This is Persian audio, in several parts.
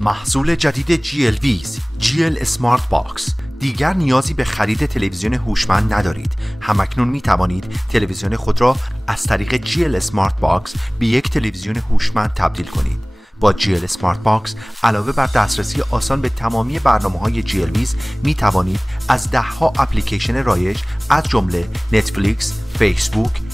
محصول جدید GLVز GL Smart Box دیگر نیازی به خرید تلویزیون هوشمند ندارید. همکنون می توانید تلویزیون خود را از طریق GL Smart Box به یک تلویزیون هوشمند تبدیل کنید. با GL سمارت باکس علاوه بر دسترسی آسان به تمامی برنامه های GLWiZ می توانید از دهها اپلیکیشن رایج از جمله نتفلیکس، فیسبوک،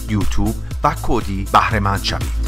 یوتیوب و Kodi بهره مند شوید.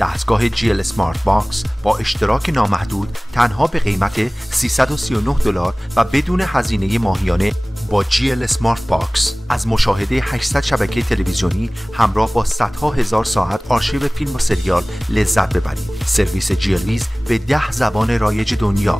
دستگاه GL Smart Box با اشتراک نامحدود تنها به قیمت 339 دلار و بدون هزینه ماهیانه با GL Smart Box از مشاهده 800 شبکه تلویزیونی همراه با صدها هزار ساعت آرشیو فیلم و سریال لذت ببرید. سرویس GL به ده زبان رایج دنیا.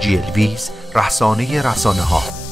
GL رسانه رسانه ها